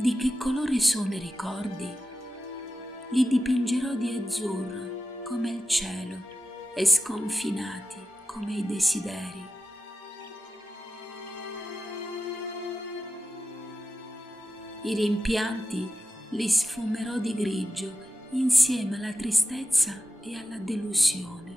Di che colore sono i ricordi? Li dipingerò di azzurro come il cielo e sconfinati come i desideri. I rimpianti li sfumerò di grigio insieme alla tristezza e alla delusione.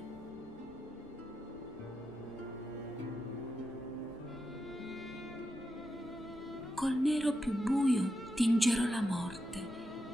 Col nero più buio tingerò la morte,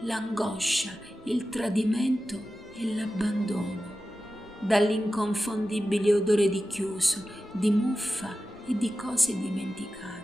l'angoscia, il tradimento e l'abbandono, dall'inconfondibile odore di chiuso, di muffa e di cose dimenticate.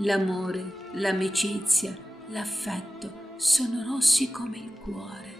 L'amore, l'amicizia, l'affetto sono rossi come il cuore,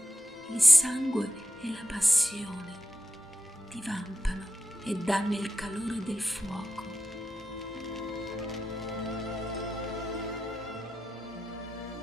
il sangue e la passione. Divampano e danno il calore del fuoco.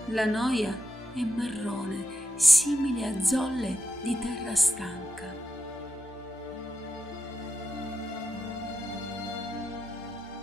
La noia è marrone, simile a zolle di terra stanca.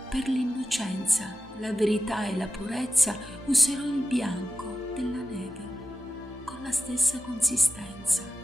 Per l'innocenza, la verità e la purezza userò il bianco della neve con la stessa consistenza.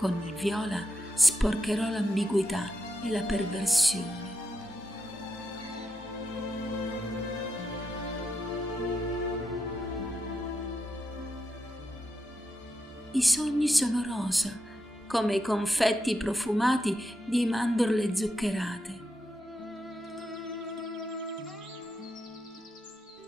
Con il viola sporcherò l'ambiguità e la perversione. I sogni sono rosa come i confetti profumati di mandorle zuccherate.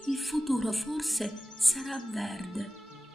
Il futuro forse sarà verde,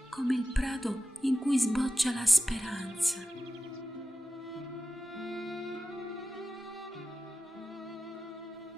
come il prato in cui sboccia la speranza.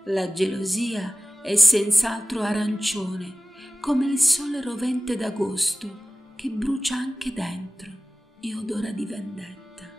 La gelosia è senz'altro arancione, come il sole rovente d'agosto che brucia anche dentro e odora di vendetta.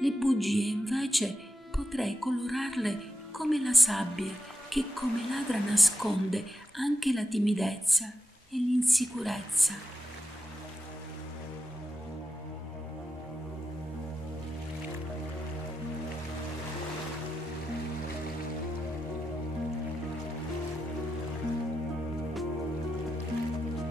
Le bugie invece potrei colorarle come la sabbia che come ladra nasconde anche la timidezza e l'insicurezza.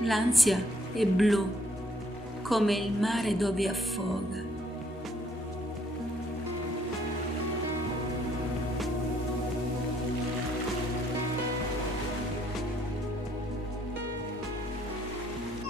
L'ansia è blu come il mare dove affoga.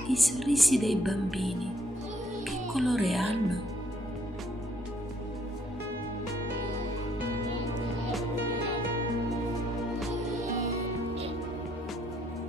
I sorrisi dei bambini, che colore hanno?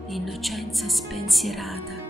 L'innocenza spensierata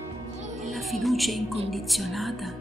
fiducia incondizionata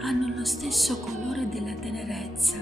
hanno lo stesso colore della tenerezza,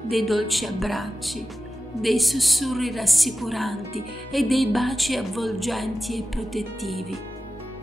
dei dolci abbracci, dei sussurri rassicuranti e dei baci avvolgenti e protettivi,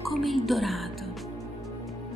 come il dorato.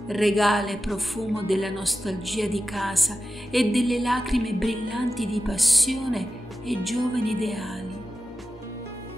Regale profumo della nostalgia di casa e delle lacrime brillanti di passione e giovani ideali.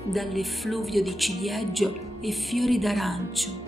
Dall'effluvio di ciliegio e fiori d'arancio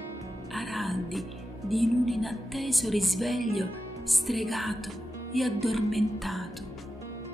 araldi di un inatteso risveglio stregato e addormentato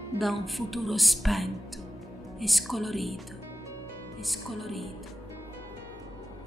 da un futuro spento e scolorito, e scolorito,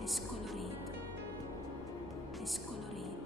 e scolorito, e scolorito,